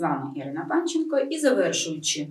з вами Ірина Панченко і завершуючи е,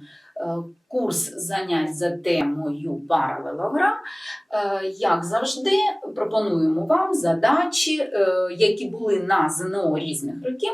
курс занять за темою паралелограм, е, як завжди, пропонуємо вам задачі, е, які були на ЗНО різних років,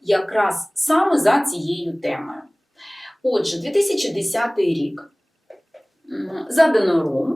якраз саме за цією темою. Отже, 2010 рік задано ромб.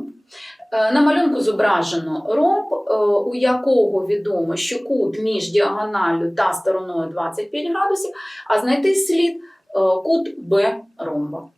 Е, На малюнку зображено ромб, е, у якого відомо, що кут між діагоналлю та стороною 25 градусів, а знайти слід е, кут Б ромба.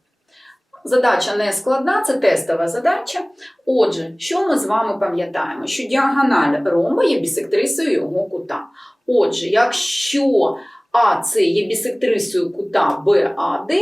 Задача не складна, це тестова задача. Отже, що ми з вами пам'ятаємо? Що діагональ ромба є бісектрисою його кута. Отже, якщо АС є бісектрисою кута БАД,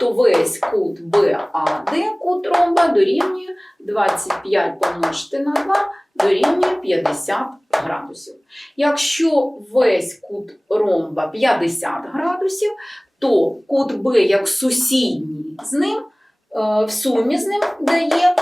то весь кут БАД, кут ромба дорівнює 25 помножити на 2 дорівнює 50 градусів. Якщо весь кут ромба 50 градусів, то кут Б як сусідній з ним е, в сумі з ним дає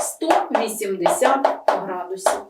180 градусів.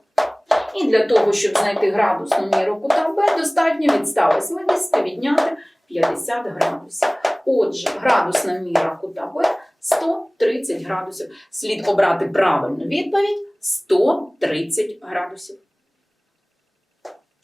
І для того, щоб знайти градусну міру кута Б, достатньо від 180 відняти 50 градусів. Отже, градусна міра кута Б 130 градусів. Слід обрати правильну відповідь 130 градусів.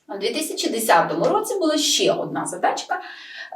У 2010 році була ще одна задачка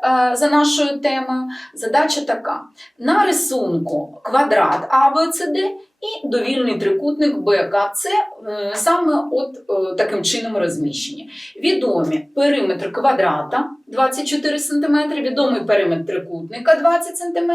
е, за нашою темою. Задача така: на рисунку квадрат АБЦД і довільний трикутник БКЦ е, саме от е, таким чином розміщені. Відомі периметр квадрата 24 см, відомий периметр трикутника 20 см,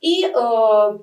і е,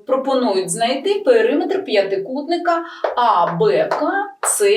пропонують знайти периметр п'ятикутника АБКЦД.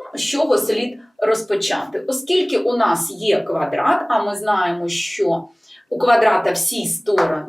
Ну, з чого слід розпочати? Оскільки у нас є квадрат, а ми знаємо, що у квадрата всі сторони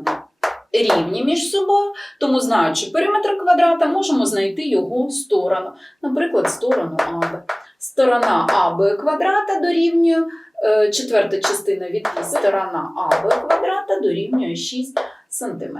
рівні між собою, тому знаючи периметр квадрата, можемо знайти його сторону, наприклад, сторону АБ. Сторона АБ квадрата дорівнює е, четверта частина від сторона АБ квадрата дорівнює 6 см.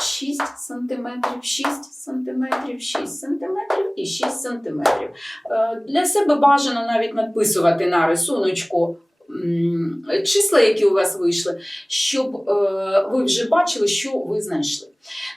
6 сантиметрів, 6 сантиметрів, 6 сантиметрів і 6 сантиметрів. Е, Для себе бажано навіть надписувати на рисуночку м, числа, які у вас вийшли, щоб е, ви вже бачили, що ви знайшли.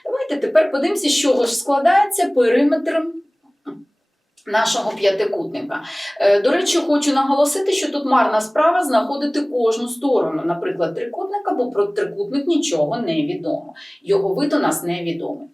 Давайте тепер подивимося, з чого ж складається периметр нашого п'ятикутника. Е, До речі, хочу наголосити, що тут марна справа знаходити кожну сторону, наприклад, трикутника, бо про трикутник нічого не відомо. Його вид у нас невідомий.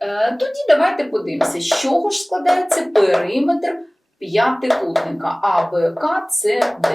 Е, Тоді давайте подивимося, з чого ж складається периметр п'ятикутника АБКЦД.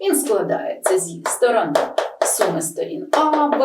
Він складається зі сторони суми сторін АБ,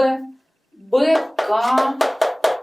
БК,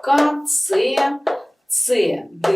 КЦ, ЦД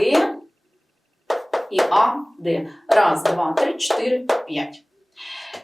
і АД. Раз, два, три, чотири, п'ять.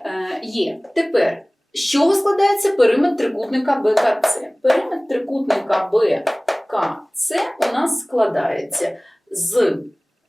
Е, є. Тепер, з чого складається периметр трикутника БКЦ? Периметр трикутника БКЦ у нас складається з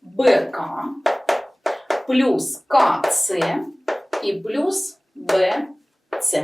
БК плюс КЦ і плюс БЦ.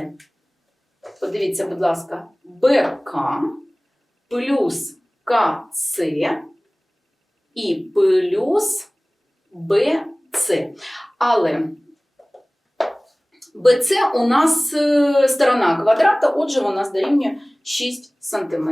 Подивіться, будь ласка, БК плюс КЦ і плюс БЦ. Але БЦ у нас е, сторона квадрата, отже, вона дорівнює 6 см.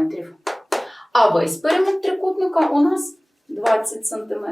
А весь периметр трикутника у нас 20 см.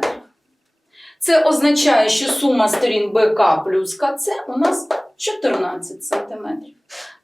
Це означає, що сума сторін БК плюс КЦ у нас 14 см.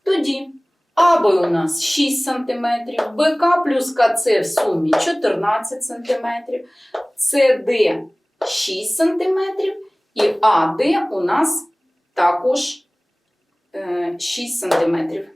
Тоді АБ у нас 6 см, БК плюс КЦ в сумі 14 см, СД 6 см і АД у нас також е, 6 см. Е,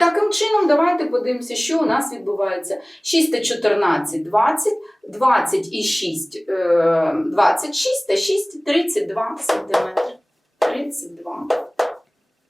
Таким чином, давайте подивимося, що у нас відбувається. 6 та 14 – 20, 20 і 6 е, 26 та 6 – 32 сантиметри. 32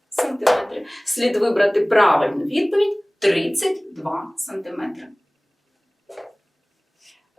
сантиметри. Слід вибрати правильну відповідь 32 сантиметри.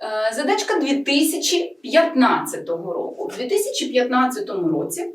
Е, Задачка 2015 року. У 2015 році е,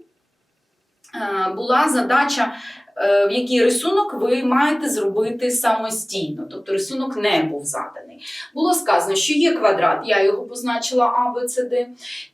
була задача е, який рисунок ви маєте зробити самостійно, тобто рисунок не був заданий. Було сказано, що є квадрат, я його позначила А, Б, С, Д,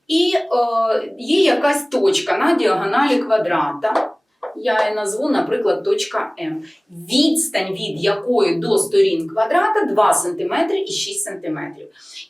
і е, є якась точка на діагоналі квадрата. Я її назву, наприклад, точка М. Відстань від якої до сторін квадрата 2 см і 6 см.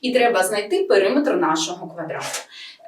І треба знайти периметр нашого квадрата.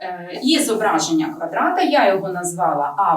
Е, Є зображення квадрата, я його назвала А,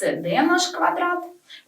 С, Д наш квадрат.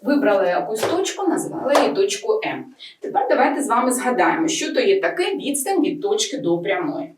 Вибрала якусь точку, назвала її точку М. Тепер давайте з вами згадаємо, що то є таке відстань від точки до прямої.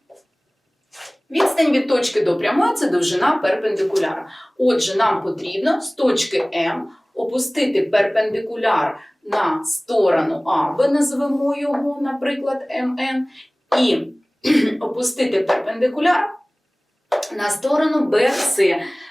Відстань від точки до прямої це довжина перпендикуляра. Отже, нам потрібно з точки М опустити перпендикуляр на сторону А, Б, назвемо його, наприклад, МН, і опустити перпендикуляр на сторону БС.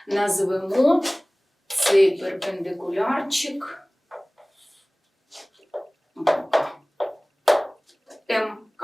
Назвемо цей перпендикулярчик МК.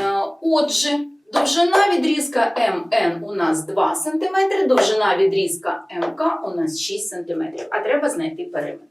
Е, Отже, довжина відрізка МН у нас 2 см, довжина відрізка МК у нас 6 см, а треба знайти периметр.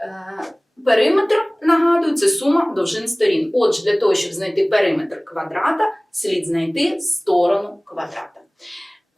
Е, Периметр, нагадую, це сума довжин сторін. Отже, для того, щоб знайти периметр квадрата, слід знайти сторону квадрата.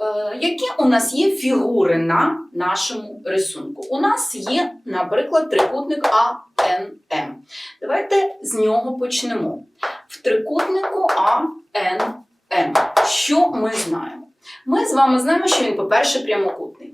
Е, Які у нас є фігури на нашому рисунку? У нас є, наприклад, трикутник АНМ. Давайте з нього почнемо. В трикутнику АНМ. Що ми знаємо? Ми з вами знаємо, що він, по-перше, прямокутний.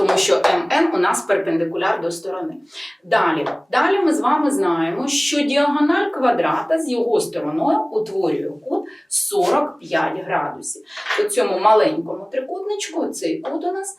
Тому що МН у нас перпендикуляр до сторони. Далі, далі ми з вами знаємо, що діагональ квадрата з його стороною утворює кут 45 градусів. У цьому маленькому трикутничку цей кут у нас,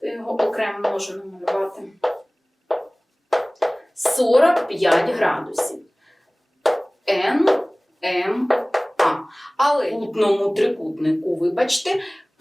я його окремо можу намалювати, 45 градусів. Н, М, А. Але в кутному трикутнику, вибачте,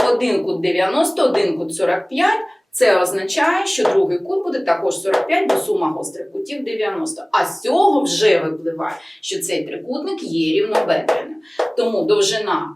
один кут 90, один кут 45. Це означає, що другий кут буде також 45, бо сума гострих кутів 90. А з цього вже випливає, що цей трикутник є рівнобедреним. Тому довжина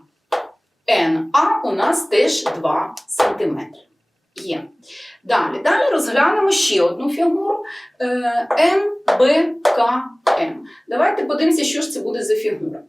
НА у нас теж 2 см. Є. Далі, далі розглянемо ще одну фігуру е, НБКМ. Давайте подивимося, що ж це буде за фігура.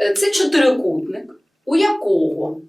Е, Це чотирикутник, у якого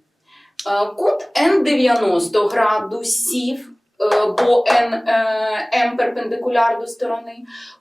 Кут N 90 градусів, е, бо N, е, М перпендикуляр до сторони.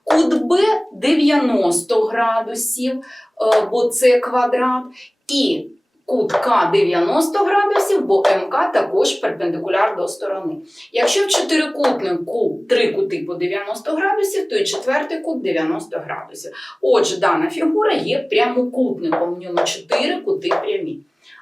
Кут Б 90 градусів, е, бо це квадрат. І кут К 90 градусів, бо МК також перпендикуляр до сторони. Якщо в чотирикутнику три кути по 90 градусів, то і четвертий кут 90 градусів. Отже, дана фігура є прямокутником, в ньому чотири кути прямі.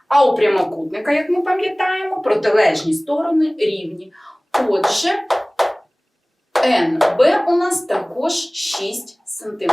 А у прямокутника, як ми пам'ятаємо, протилежні сторони рівні. Отже, НБ у нас також 6 см.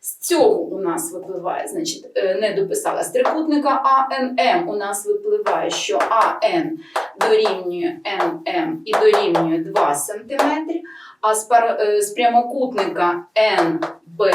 З цього у нас випливає, значить, е, не дописала, з трикутника АНМ у нас випливає, що АН дорівнює НМ і дорівнює 2 см, а е, з прямокутника НБКМ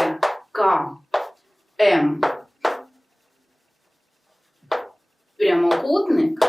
прямокутник.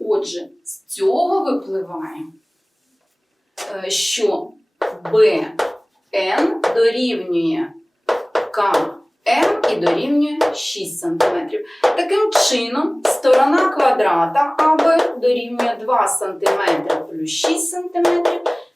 Отже, з цього випливає, е, що БН дорівнює КМ і дорівнює 6 см. Таким чином, сторона квадрата АБ дорівнює 2 см плюс 6 см,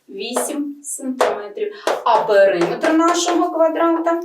8 см. А периметр нашого квадрата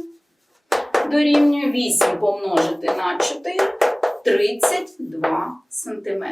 дорівнює 8 помножити на 4 32 см.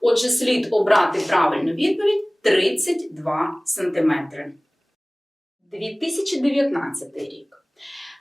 Отже, слід обрати правильну відповідь 32 см. 2019 рік.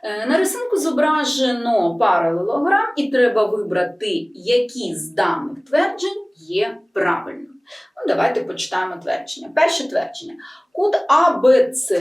Е, На рисунку зображено паралелограм, і треба вибрати, які з даних тверджень є правильними. Ну, давайте почитаємо твердження. Перше твердження. Кут АБЦ,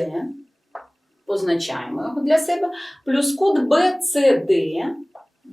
позначаємо його для себе, плюс кут БЦД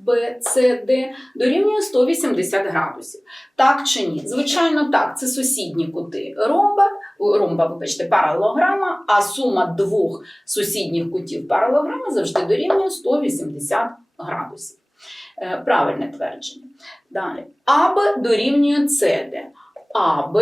BCD дорівнює 180 градусів. Так чи ні? Звичайно, так. Це сусідні кути ромба, ромба, вибачте, паралелограма, а сума двох сусідніх кутів паралелограма завжди дорівнює 180 градусів. Е, Правильне твердження. Далі. АБ дорівнює СД. АБ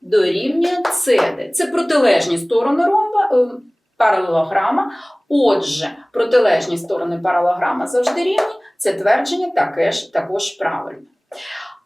дорівнює CD. Це протилежні сторони ромба, е, паралелограма. Отже, протилежні сторони паралелограма завжди рівні. Це твердження таке ж, також правильне.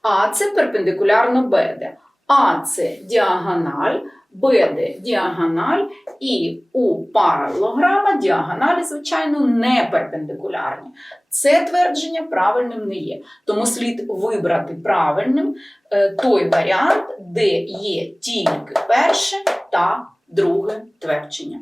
А це перпендикулярно БД. А це діагональ, БД діагональ, і у паралелограма діагоналі, звичайно, не перпендикулярні. Це твердження правильним не є. Тому слід вибрати правильним е, той варіант, де є тільки перше та друге твердження.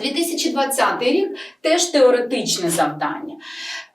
2020 рік теж теоретичне завдання.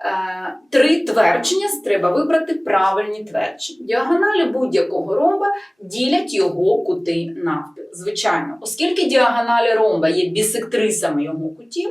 Е, Три твердження треба вибрати правильні твердження. Діагоналі будь-якого ромба ділять його кути навпіл. Звичайно, оскільки діагоналі ромба є бісектрисами його кутів,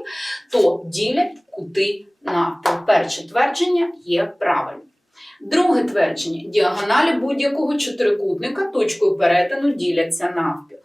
то ділять кути навпіл. Перше твердження є правильним. Друге твердження: діагоналі будь-якого чотирикутника точкою перетину діляться навпіл.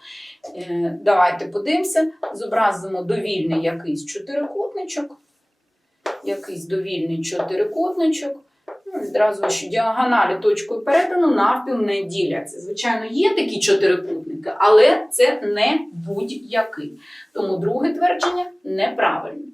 Е, Давайте подивимося, зобразимо довільний якийсь чотирикутничок. Якийсь довільний чотирикутничок. Ну, відразу, що діагоналі точкою перетину навпіл не діляться. Звичайно, є такі чотирикутники, але це не будь-який. Тому друге твердження неправильне.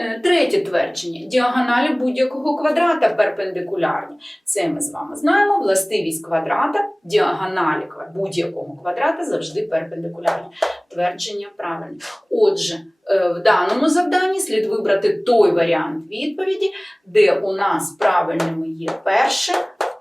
Е, Третє твердження: діагоналі будь-якого квадрата перпендикулярні. Це ми з вами знаємо. Властивість квадрата, діагоналі будь-якого квадрата завжди перпендикулярні. Твердження правильне. Отже, е, в даному завданні слід вибрати той варіант відповіді, де у нас правильними є перше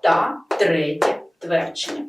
та третє твердження.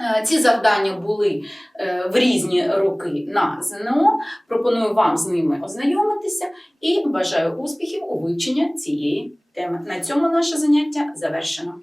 Е, Ці завдання були е, в різні роки на ЗНО. Пропоную вам з ними ознайомитися і бажаю успіхів у вивченні цієї теми. На цьому наше заняття завершено.